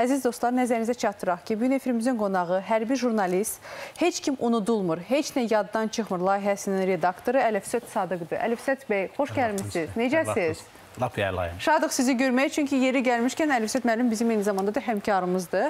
Əziz dostlar, nəzərinizə çatdıraq ki, bu gün efirimizin qonağı hərbi jurnalist, heç kim unudulmur, heç nə yaddan çıxmır layihəsinin redaktoru Əlifsət Sadıqdır. Əlifsət bəy, xoş gəlmişsiniz. Necəsiz? Lap yaylayın. Şadıq sizi görməyə, çünki yeri gəlmişkən Əlifsət müəllim bizim eyni zamanda da həmkarımızdır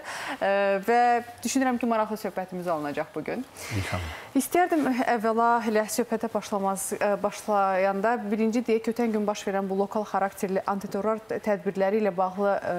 və düşünürəm ki, maraqlı söhbətimiz olunacaq bugün. İnşallah. İstərdim əvvəla elə söhbətə başlamaz, başlayanda birinci deyək, ötən gün baş verən bu lokal xarakterli antiterror tədbirləri ilə bağlı ə,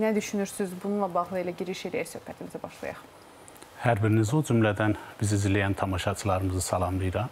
nə düşünürsünüz? Bununla bağlı elə giriş edək söhbətimizə başlayaq. Hər birinizi o cümlədən bizi izləyən tamaşaçılarımızı salamlayıram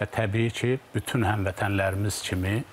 və təbii ki, bütün həmvətənlərimiz kimi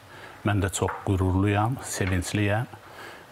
Mən də çox qürurluyam, sevincliyəm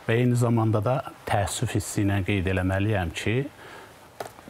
və eyni zamanda da təəssüf hissi ilə qeyd eləməliyəm ki,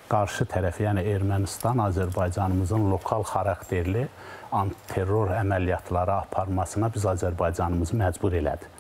qarşı tərəf, yəni Ermənistan Azərbaycanımızın lokal xarakterli antiterror əməliyyatları aparmasına biz Azərbaycanımızı məcbur elədi.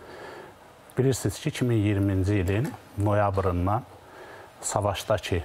Bilirsiniz ki, 2020-ci ilin noyabrından savaşdakı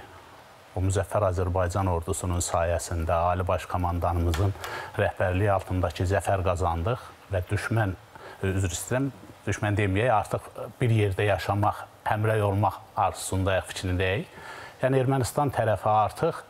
o müzəffər Azərbaycan ordusunun sayəsində Ali Baş Komandanımızın rəhbərliyi altındakı zəfər qazandıq və düşmən üzr istəyirəm, düşmən deməyək, artıq bir yerdə yaşamaq, həmrəy olmaq arzusundayıq, fikrindəyik. Yəni Ermənistan tərəfi artıq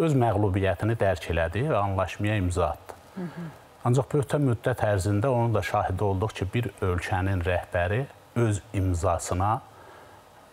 öz məğlubiyyətini dərk elədi və anlaşmaya imza atdı. Hı -hı. Ancaq ötən müddət ərzində onun da şahidi olduq ki, bir ölkənin rəhbəri öz imzasına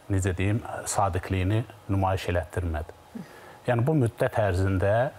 necə deyim, sadiqliyini nümayiş elətdirmədi. Yəni bu müddət ərzində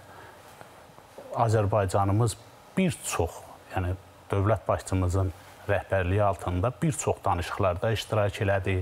Azərbaycanımız bir çox, yəni dövlət başçımızın rəhbərliyi altında bir çox danışıqlarda iştirak elədi.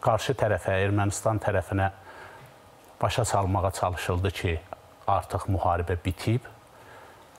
Qarşı tərəfə, Ermənistan tərəfinə başa salmağa çalışıldı ki, artıq müharibə bitib,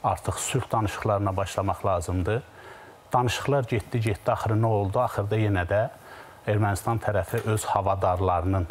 artıq sülh danışıqlarına başlamaq lazımdır. Danışıqlar getdi, getdi, axırı nə oldu? Axırda yenə də Ermənistan tərəfi öz havadarlarının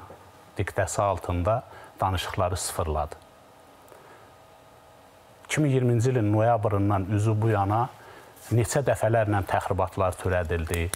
diktəsi altında danışıqları sıfırladı. 2020-ci ilin noyabrından üzü bu yana neçə dəfələrlə təxribatlar törədildi.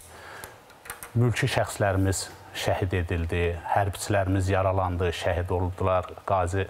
Mülki şəxslərimiz şəhid edildi, hərbiçilərimiz yaralandı, şəhid oldular, qazi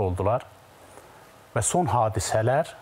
oldular. Və son hadisələr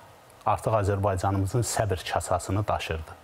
artıq Azərbaycanımızın səbir kasasını daşırdı.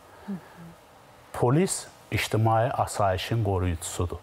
Polis ictimai asayişin qoruyucusudur.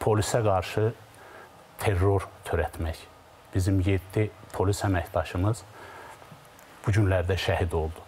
Polisə qarşı terror törətmək. Bizim 7 polis əməkdaşımız bu günlərdə şəhid oldu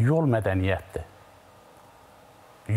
yol mədəniyyətdir.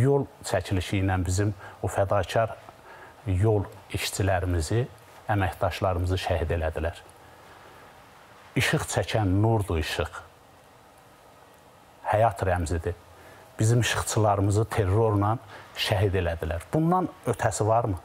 Yol çəkilişi ilə bizim o fədakar yol işçilərimizi, əməkdaşlarımızı şəhid elədilər. İşıq çəkən nurdur işıq. Həyat rəmzidir. Bizim işıqçılarımızı terrorla şəhid elədilər. Bundan ötəsi varmı?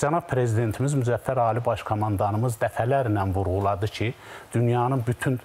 Cənab Prezidentimiz Müzəffər Ali Baş Komandanımız dəfələrlə vurğuladı ki, dünyanın bütün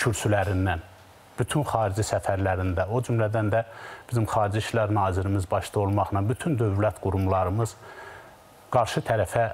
kürsülərindən, bütün xarici səfərlərində, o cümlədən də bizim Xarici İşlər Nazirimiz başda olmaqla bütün dövlət qurumlarımız qarşı tərəfə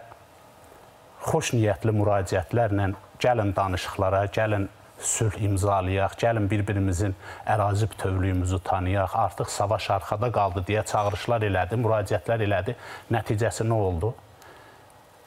xoş niyyətli müraciətlərlə gəlin danışıqlara, gəlin sülh imzalayaq, gəlin bir-birimizin ərazi bütövlüyümüzü tanıyaq, artıq savaş arxada qaldı deyə çağırışlar elədi, müraciətlər elədi. Nəticəsi nə oldu?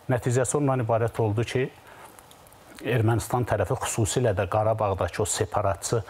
Nəticəsi ondan ibarət oldu ki, Ermənistan tərəfi xüsusilə də Qarabağdakı o separatçı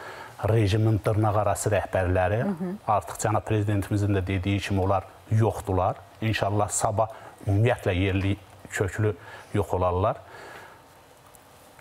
rejimin dırnaqarası rəhbərləri Hı -hı. artıq cənab prezidentimizin də dediyi kimi onlar yoxdular. İnşallah sabah ümumiyyətlə yerli köklü yox olarlar.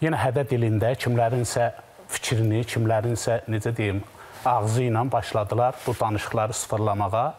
Yenə hədə dilində kimlərinsə fikrini, kimlərinsə necə deyim, ağzı ilə başladılar bu danışıqları sıfırlamağa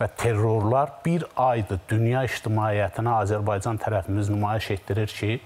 və terrorlar bir aydır dünya ictimaiyyətinə Azərbaycan tərəfimiz nümayiş etdirir ki,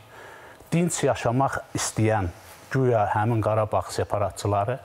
dinc yaşamaq istəyən güya həmin Qarabağ separatçıları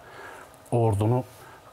ordunu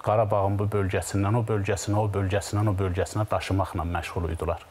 Qarabağın bu bölgəsindən o bölgəsinə, o bölgəsindən o bölgəsinə daşımaqla məşğul idilər.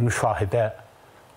Müşahidə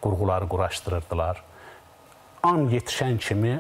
qurğuları quraşdırırdılar. An yetişən kimi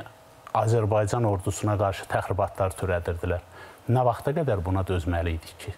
Azərbaycan ordusuna qarşı təxribatlar törədirdilər. Nə vaxta qədər buna dözməli idik ki?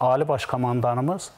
Ali Baş Komandanımız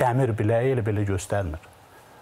dəmir biləyi elə belə göstərmir.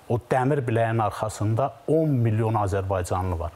O dəmir biləyin arxasında 10 milyon Azərbaycanlı var.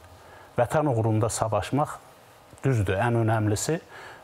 Vətən uğrunda savaşmaq düzdür, ən önəmlisi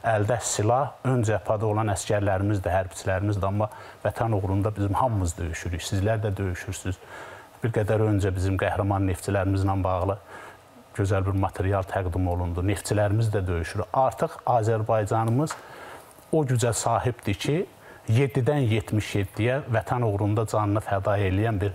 əldə silah, ön cəbhədə olan əskərlərimizdir, hərbiçilərimizdir, amma vətən uğrunda bizim hamımız döyüşürük, sizlər də döyüşürsünüz. Bir qədər öncə bizim qəhrəman neftçilərimizlə bağlı gözəl bir material təqdim olundu. Neftçilərimiz də döyüşür. Artıq Azərbaycanımız o gücə sahibdir ki, 7-dən 77-yə vətən uğrunda canını fəda edən bir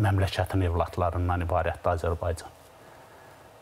məmləkətin evlatlarından ibarətdir Azərbaycan.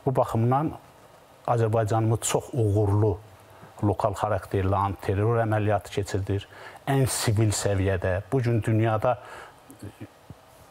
Bu baxımdan Azərbaycanımız çox uğurlu lokal xarakterli antiterror əməliyyatı keçirdir. Ən sivil səviyyədə bu gün dünyada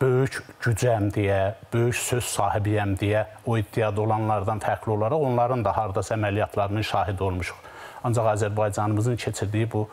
böyük gücəm deyə, böyük söz sahibiyəm deyə o iddiada olanlardan fərqli olaraq onların da hardasa əməliyyatlarının şahidi olmuşuq. Ancaq Azərbaycanımızın keçirdiyi bu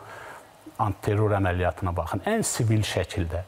antiterror əməliyyatına baxın. Ən sivil şəkildə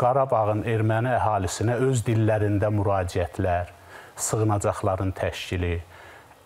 Qarabağın erməni əhalisinə öz dillərində müraciətlər, sığınacaqların təşkili,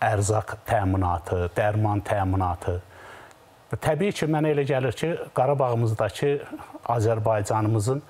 ərzaq təminatı, dərman təminatı. Təbii ki, mənə elə gəlir ki, Qarabağımızdakı Azərbaycanımızın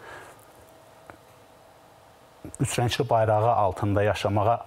üçrəngli bayrağı altında yaşamağa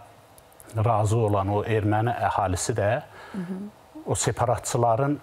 razı olan o erməni əhalisi də Hı -hı. o separatçıların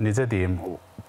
necə deyim,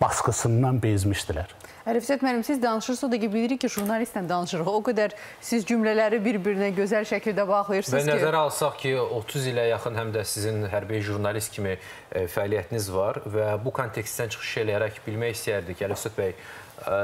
baskısından bezmişdilər. Ərifzət müəllim, siz danışırsınız da ki, bilirik ki, jurnalistlə danışırıq. O qədər siz cümlələri bir-birinə gözəl şəkildə bağlayırsınız ki. Və nəzərə alsaq ki, 30 ilə yaxın həm də sizin hərbi jurnalist kimi e, fəaliyyətiniz var və bu kontekstdən çıxış eləyərək bilmək istəyərdik, Əlifzət bəy, e,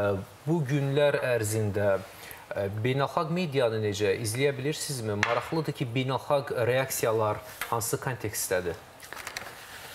bu günlər ərzində e, beynəlxalq medianı necə izləyə bilirsinizmi? Maraqlıdır ki, beynəlxalq reaksiyalar hansı kontekstdədir?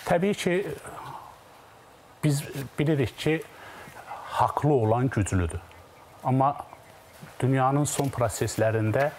Təbii ki, biz bilirik ki, haqlı olan güclüdür. Amma dünyanın son proseslərində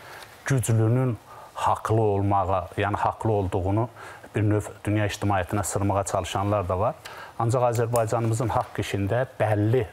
güclünün haqlı olmağa, yəni haqlı olduğunu bir növ dünya ictimaiyyətinə sırmağa çalışanlar da var. Ancaq Azərbaycanımızın haqq işində bəlli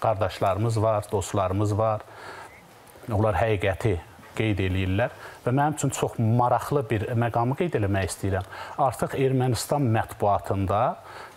qardaşlarımız var, dostlarımız var. Onlar həqiqəti qeyd eləyirlər və mənim üçün çox maraqlı bir məqamı qeyd eləmək istəyirəm. Artıq Ermənistan mətbuatında ə,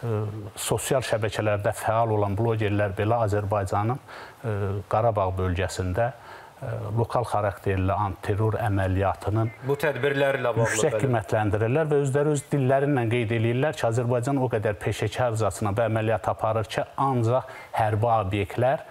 e, sosial şəbəkələrdə fəal olan blogerlər belə Azərbaycanın ə, e, Qarabağ bölgəsində ə, e, lokal xarakterli antiterror əməliyyatının bu tədbirlərlə bağlı yüksək qiymətləndirirlər və özləri öz dilləri ilə qeyd eləyirlər ki, Azərbaycan o qədər peşəkarcasına bu əməliyyat aparır ki, ancaq hərbi obyektlər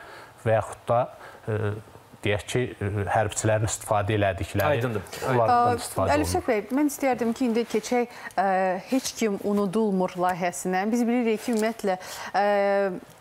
və yaxud da deyək ki, e, hərbçilərin istifadə elədikləri Aydındır. onlardan istifadə olunur. Əlifşət bəy, mən istəyərdim ki, indi keçək ə, e, heç kim unudulmur layihəsindən. Biz bilirik ki, ümumiyyətlə ə, e,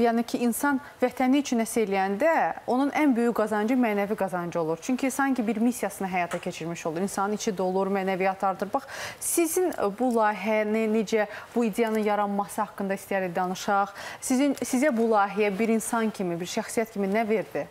yəni ki, insan vətəni üçün nəsə eləyəndə onun ən böyük qazancı mənəvi qazancı olur. Çünki sanki bir missiyasını həyata keçirmiş olur. İnsanın içi dolur, mənəviyyat artır. Bax, sizin bu layihəni necə, bu ideyanın yaranması haqqında istəyərik danışaq. Sizin sizə bu layihə bir insan kimi, bir şəxsiyyət kimi nə verdi?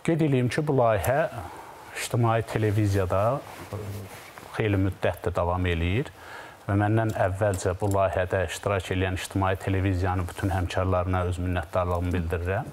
Qeyd edeyim ki, bu layihə ictimai televiziyada xeyli müddətdir davam eləyir və məndən əvvəlcə bu layihədə iştirak edən ictimai televiziyanın bütün həmkarlarına öz minnətdarlığımı bildirirəm.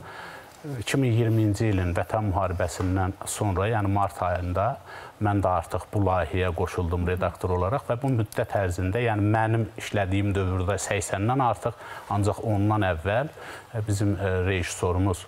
2020-ci ilin Vətən müharibəsindən sonra, yəni mart ayında mən də artıq bu layihəyə qoşuldum redaktor olaraq və bu müddət ərzində, yəni mənim işlədiyim dövrdə 80-dən artıq, ancaq ondan əvvəl e, bizim e, rejissorumuz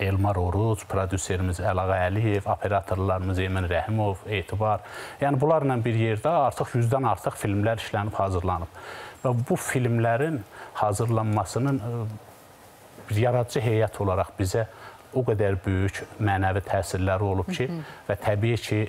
Elmar Oruc, prodüserimiz Əlağa Əliyev, operatorlarımız Emin Rəhimov, Etibar. Yəni bunlarla bir yerdə artıq 100-dən artıq filmlər işlənib hazırlanıb. Və bu filmlərin hazırlanmasının e, bir yaradıcı heyət olaraq bizə o qədər böyük mənəvi təsirləri olub ki, Hı -hı. və təbii ki,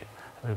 e,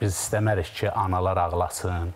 biz istəmərik ki, analar ağlasın,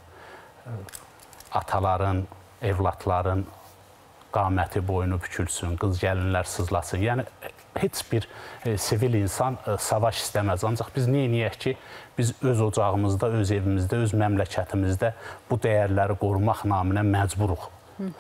e, ataların, evlatların qaməti boynu bükülsün, qız gəlinlər sızlasın. Yəni heç bir e, sivil insan e, savaş istəməz. Ancaq biz nə edək ki, biz öz ocağımızda, öz evimizdə, öz məmləkətimizdə bu dəyərləri qorumaq naminə məcburuq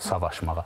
savaşmağa.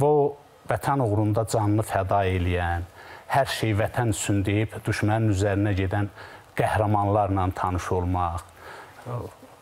Və o vətən uğrunda canını fəda eləyən, hər şey vətən üçün deyib düşmənin üzərinə gedən qəhrəmanlarla tanış olmaq,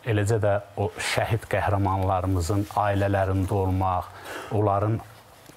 eləcə də o şəhid qəhrəmanlarımızın ailələrində olmaq, onların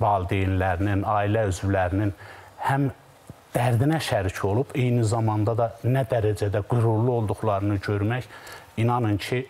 valideynlərinin, ailə üzvlərinin həm dərdinə şərik olub, eyni zamanda da nə dərəcədə qürurlu olduqlarını görmək, inanın ki,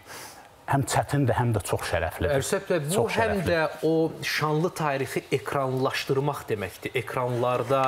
həm çətindir, həm də çox şərəflidir. Ərsəb bəy, bu çox həm də o şanlı tarixi ekranlaşdırmaq deməkdir. Ekranlarda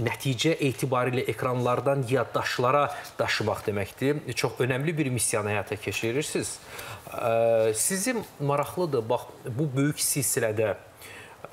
nəticə etibarilə ekranlardan yaddaşlara daşımaq deməkdir. Çox önəmli bir missiyanı həyata keçirirsiniz. Sizin maraqlıdır, bax, bu böyük silsilədə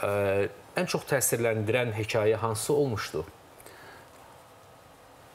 ən çox təsirləndirən hekayə hansı olmuşdu?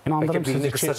İnandırım sizi ki.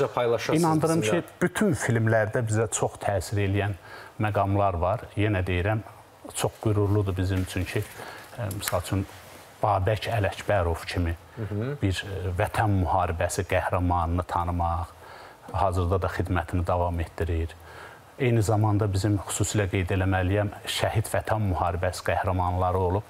İnandırım ki, bütün filmlərdə bizə çox təsir edən məqamlar var. Yenə deyirəm, çox qürurludur bizim üçün ki, misal üçün Babək Ələkbərov kimi bir vətən müharibəsi qəhrəmanını tanımaq, hazırda da xidmətini davam etdirir. Eyni zamanda bizim xüsusilə qeyd eləməliyəm, şəhid vətən müharibəsi qəhrəmanları olub.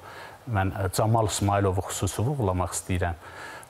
Mən ə, Camal İsmailovu xüsusi vurğulamaq istəyirəm.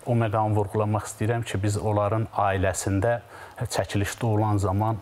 O məqamı vurğulamaq istəyirəm ki, biz onların ailəsində çəkilişdə olan zaman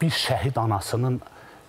bir şəhid anasının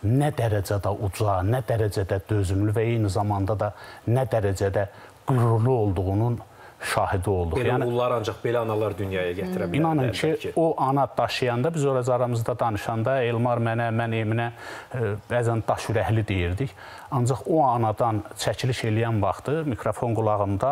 nə dərəcədə uca, nə dərəcədə dözümlü və eyni zamanda da nə dərəcədə qürurlu olduğunun şahidi olduq. Belə yəni, oğullar ancaq belə analar dünyaya gətirə bilər. İnanın ki, o ana daşıyanda biz orada aramızda danışanda Elmar mənə, mən Eminə ə, bəzən daş ürəkli deyirdik. Ancaq o anadan çəkiliş eləyən vaxtı mikrofon qulağımda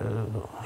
ə,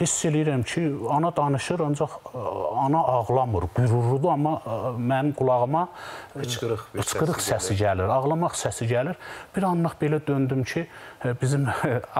hiss eləyirəm ki, ana danışır, ancaq ə, ana ağlamır, qürurludur, amma ə, mənim qulağıma Hıçqırıq hıçqırıq səsi gəlir, ağlamaq səsi gəlir. Bir anlıq belə döndüm ki, ə, bizim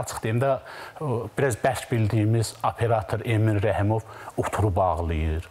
açıq deyim də ə, biraz bərk bildiyimiz operator Emin Rəhimov oturub ağlayır.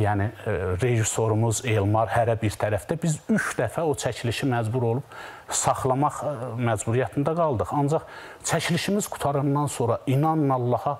Yəni e, rejissorumuz Elmar hərə bir tərəfdə biz 3 dəfə o çəkilişi məcbur olub saxlamaq e, məcburiyyətində qaldıq. Ancaq çəkilişimiz qutarandan sonra inanın Allaha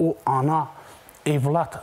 o ana evlad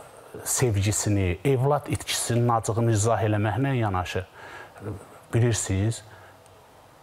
sevgisini, evlad itkisinin acığını izah eləməklə yanaşı e, bilirsiniz,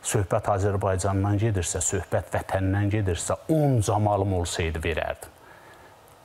söhbət Azərbaycandan gedirsə, söhbət vətəndən gedirsə, 10 camalım olsaydı verərdim.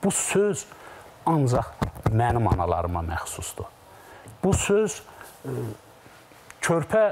Bu söz ancaq mənim analarıma məxsusdur. Bu söz ə, körpə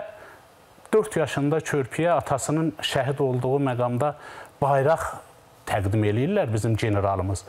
4 yaşında körpəyə atasının şəhid olduğu məqamda bayraq təqdim eləyirlər bizim generalımız.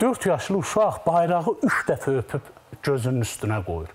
4 yaşlı uşaq bayrağı 3 dəfə öpüb gözünün üstünə qoyur.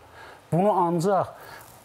Bunu ancaq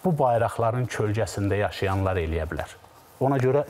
bu bayraqların kölgəsində yaşayanlar eləyə bilər. Ona görə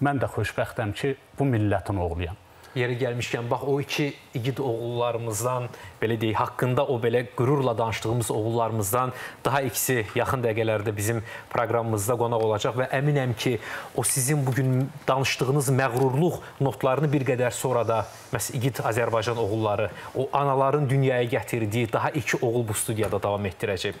mən də xoşbəxtəm ki, bu millətin oğluyam. Yeri gəlmişkən bax o iki igid oğullarımızdan belə deyək, haqqında o belə qürurla danışdığımız oğullarımızdan daha ikisi yaxın dəqiqələrdə bizim proqramımızda qonaq olacaq və əminəm ki, o sizin bu gün danışdığınız məğrurluq notlarını bir qədər sonra da məs igid Azərbaycan oğulları, o anaların dünyaya gətirdiyi daha iki oğul bu studiyada davam etdirəcək.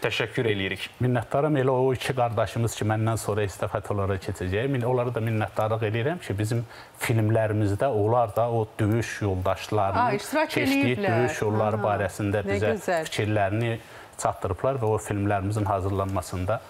Təşəkkür eləyirik. Minnətdaram elə o iki qardaşımız ki, məndən sonra istafət olaraq keçəcək. Onlara da minnətdarlıq eləyirəm ki, bizim filmlərimizdə onlar da o döyüş yoldaşlarının Ha, keçdiyi döyüş yolları Ha, barəsində bizə gözəl. fikirlərini çatdırıblar və o filmlərimizin hazırlanmasında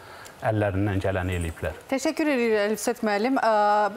əllərindən gələni eləyiblər. Təşəkkür edirik Əlifsət müəllim.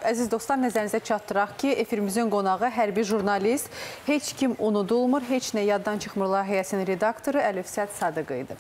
Əziz dostlar, nəzərinizə çatdıraq ki, efirimizin qonağı hərbi jurnalist, heç kim unudulmur, heç nə yaddan çıxmır layihəsinin redaktoru Əlifsət Sadığı idi.